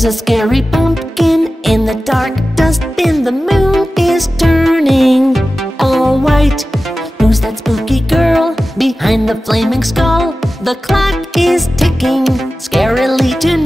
There's a scary pumpkin in the dark dustbin. The moon is turning all white. Who's that spooky girl behind the flaming skull? The clock is ticking scarily tonight.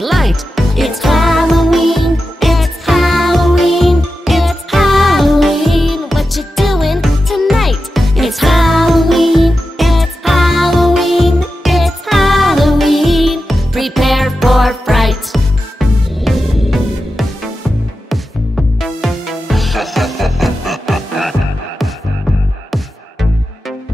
delight. It's time.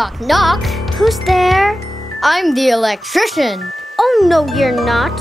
Knock, knock. Who's there? I'm the electrician. Oh, no, you're not.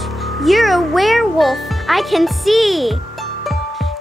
You're a werewolf. I can see.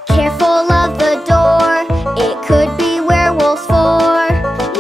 Careful of the door. It could be werewolves for.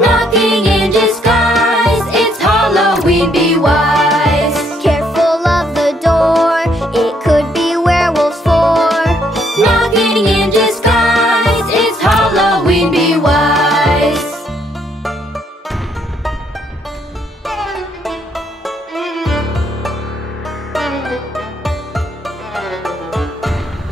Knocking in disguise. It's Halloween. Be wise.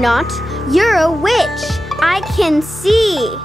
Not. You're a witch. I can see.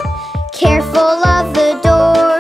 Careful of the door.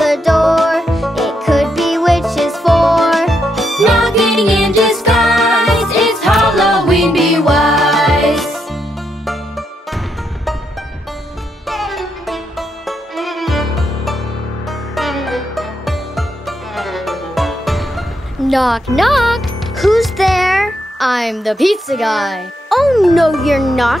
Knock, knock. Who's there? I'm the pizza guy. Oh, no, you're not.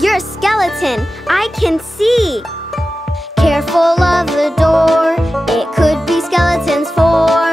You're a skeleton. I can see. Careful of the door. It could be skeletons for.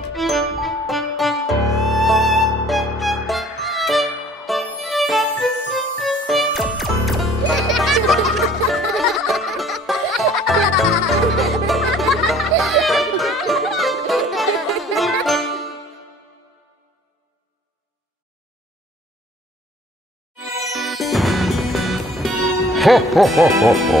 Ha ha ha ha ha!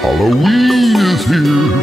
Halloween is here!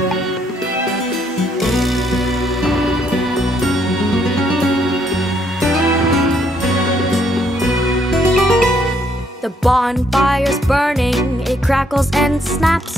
The bonfire's burning, it crackles and snaps.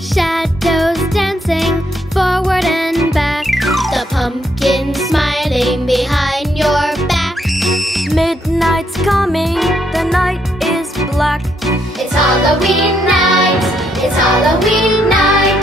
Shadows dancing forward and back. The pumpkin smiling behind your back. Midnight's coming, the night black. It's Halloween night. It's Halloween night.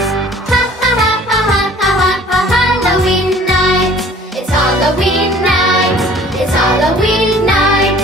Ha ha ha ha ha ha ha ha Halloween night. It's Halloween night. It's Halloween night.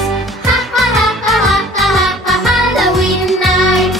Ha ha ha ha ha ha ha Halloween night.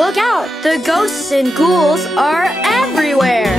Look out, the ghosts and ghouls are everywhere.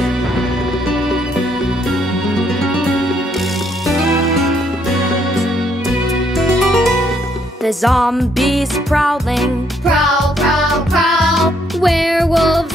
The zombies prowling, Prowl, prowl, prowl. Werewolves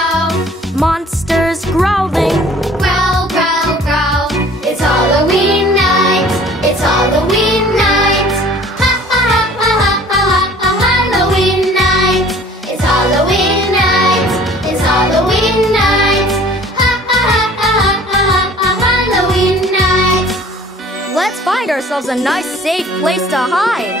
ourselves a nice, safe place to hide.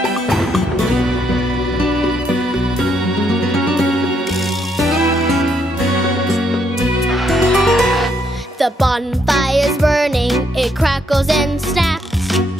The bonfire's burning. It crackles and snaps.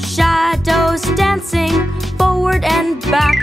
Shadows dancing forward and back.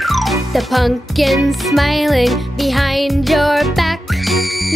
The pumpkin smiling behind your back.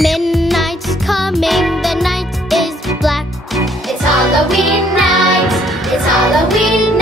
Midnight's coming. The night is black. It's Halloween night. It's Halloween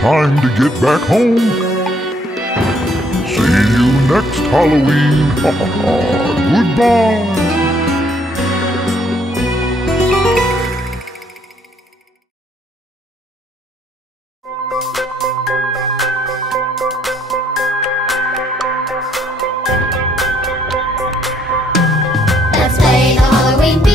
time to get back home! See you next Halloween! Ha ha ha! Goodbye!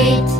great.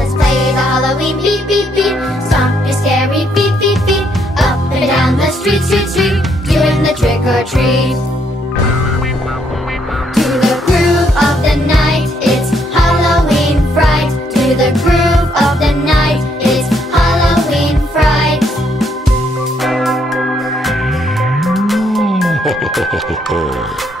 ¡He! Oh, oh, oh,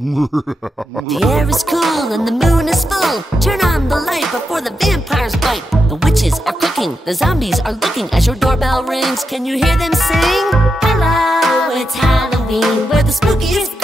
the air is cool and the moon is full. Turn on the light before the vampires bite. The witches are cooking, the zombies are looking as your doorbell rings. Can you hear them sing? Hello, it's Halloween. We're the spookiest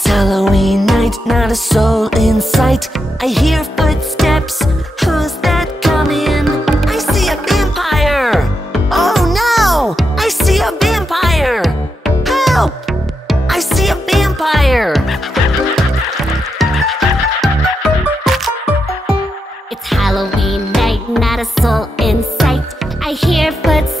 It's Halloween night, not a soul in sight. I hear footsteps.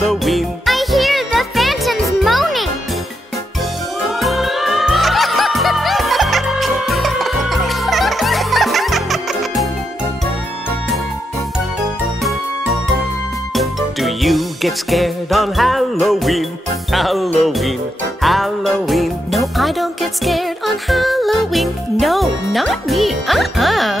get scared on Halloween, Halloween, Halloween. No, I don't get scared on Halloween. No, not me. Uh-uh.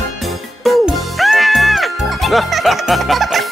Boo! Ah!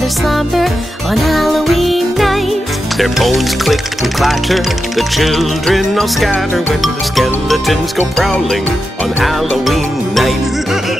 their slumber on Halloween night. Their bones click and clatter, the children all scatter when the skeletons go prowling on Halloween night.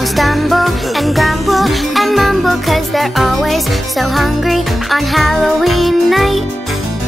all stumble and grumble and mumble Cause they're always so hungry on Halloween night.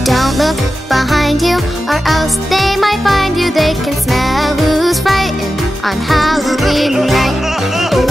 Don't look behind you or else they might find you. They can smell who's frightened on Halloween night.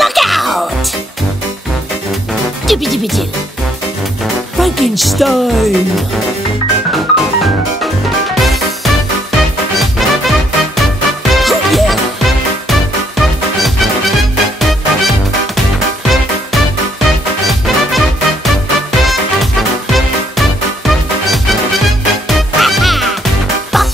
Look out! Doobie doobie doo. Frankenstein!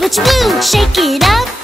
which woo, shake it up.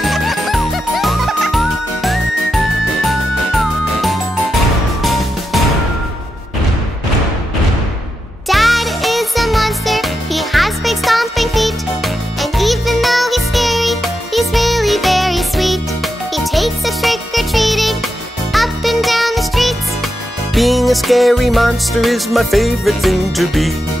scary monster is my favorite thing to be.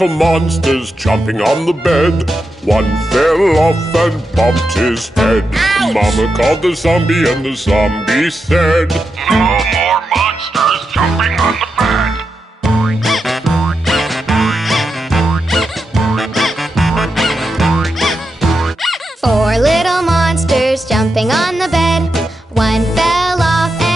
little monsters chomping on the bed. One fell off and bumped his head. Ouch. Mama called the zombie and the zombie said, No more monsters chomping on the bed.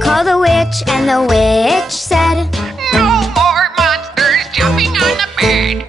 called the witch and the witch said No more monsters jumping on the bed.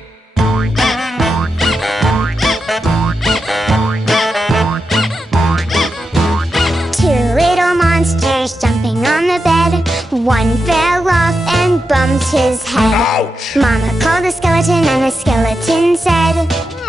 Two little monsters jumping on the bed. One fell off and bumped his head. Ouch. Mama called the skeleton and the skeleton said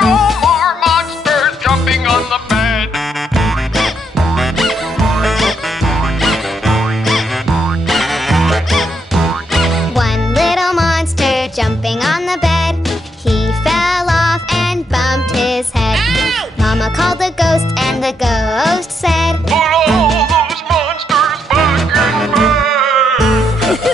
No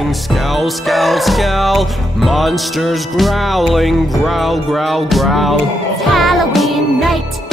growling, scowl, scowl, scowl. Monsters growling, growl, growl, growl. It's Halloween night.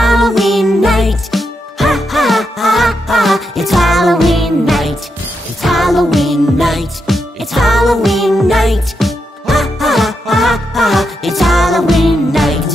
Halloween night. Ha ha ha ha. It's Halloween night. It's Halloween night. It's Halloween night. Ha ha ha ha. It's Halloween night.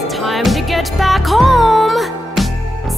It's time to get back home.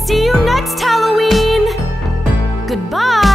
See you next Halloween. Goodbye.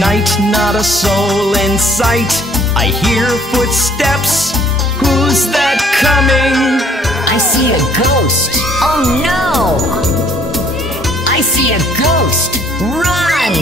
Night, not a soul in sight. I hear footsteps. Who's that coming? I see a ghost. Oh no! I see a ghost. Run!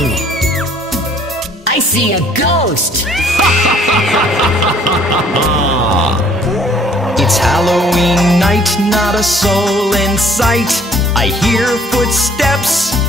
I see a ghost. It's Halloween night, not a soul in sight. I hear footsteps.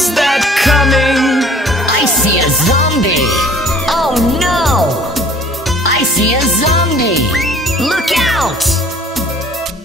Who's that coming? I see a zombie. Oh no! I see a zombie. Look out!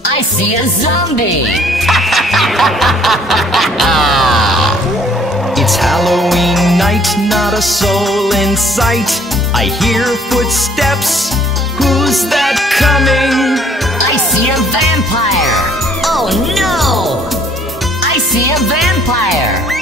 I see a zombie. It's Halloween night, not a soul in sight. I hear footsteps. Who's that coming? I see a vampire. Oh no! I see a vampire.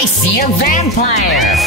I see a vampire.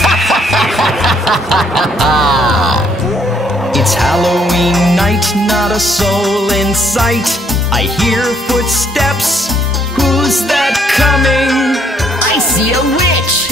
It's Halloween night, not a soul in sight. I hear footsteps. Who's that coming? I see a witch.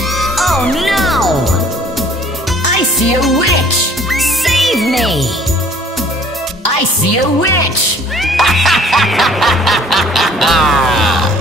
Oh no! I see a witch. Save me! I see a witch.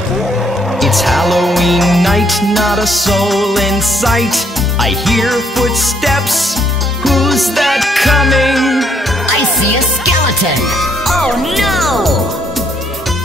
It's Halloween night, not a soul in sight. I hear footsteps. Who's that coming? I see a skeleton. Oh no!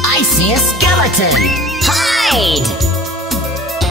I see a skeleton. Hide!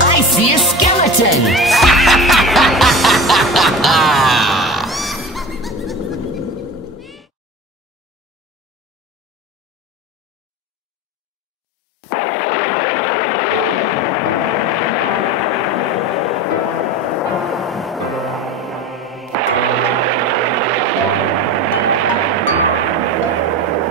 I see a skeleton.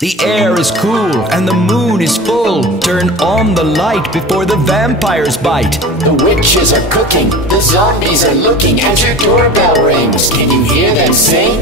The air is cool and the moon is full. Turn on the light before the vampires bite. The witches are cooking, the zombies are looking as your doorbell rings. Can you hear them sing?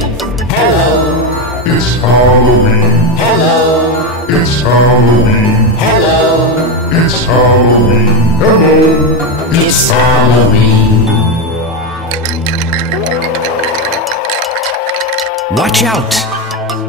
Hello, It's Halloween. hello, It's Halloween. hello. It's Halloween. Hello. It's Halloween. Watch out!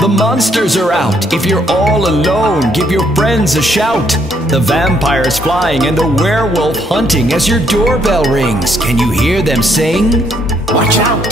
The monsters are out. If you're all alone, give your friends a shout. The vampire's flying and the werewolf hunting as your doorbell rings. Can you hear them sing? Watch out!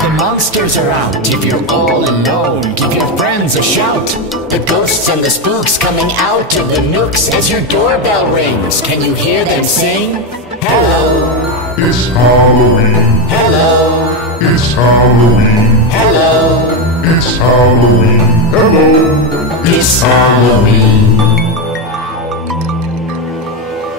The monsters are out. If you're all alone, give your friends a shout. The ghosts and the spooks coming out of the nooks as your doorbell rings. Can you hear them sing? Hello, It's Halloween. hello, It's Halloween. hello. It's Halloween. Hello. It's Halloween.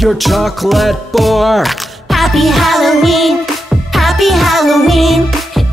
your chocolate bar. Happy Halloween, happy Halloween.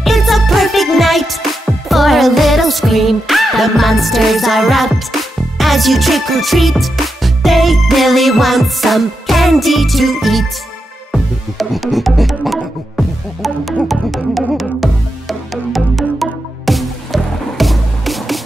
It's a perfect night for a little scream. The monsters are out as you trick or treat. They really want some candy to eat.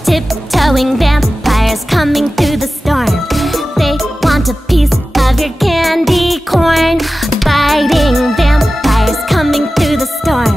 Tiptoeing vampires coming through the storm. They want a piece of your candy corn. Biting vampires coming through the storm.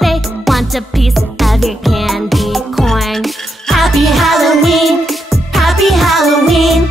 They want a piece of your candy corn. Happy Halloween, happy Halloween.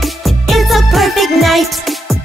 It's a perfect night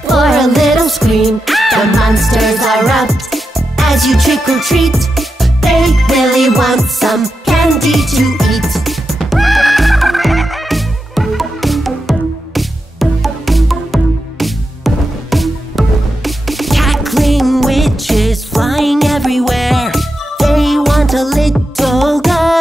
for a little scream. The monsters are up. As you trick or treat They really want some candy to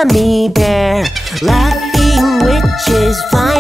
gummy bear, laughing witches flying.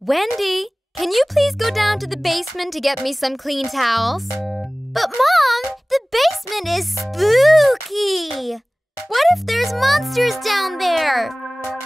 Wendy, can you please go down to the basement to get me some clean towels? But, Mom, the basement is spooky! What if there's monsters down there?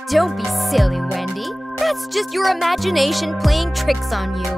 Don't be silly, Wendy. That's just your imagination playing tricks on you.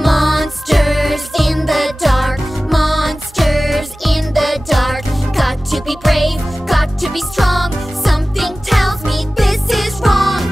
Monsters in the dark, monsters in the dark. Got to be brave, got to be strong. Something tells me this is wrong.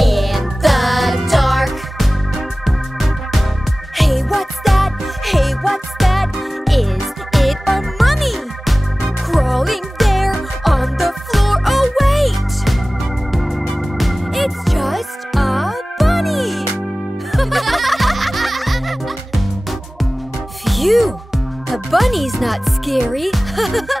Not scary.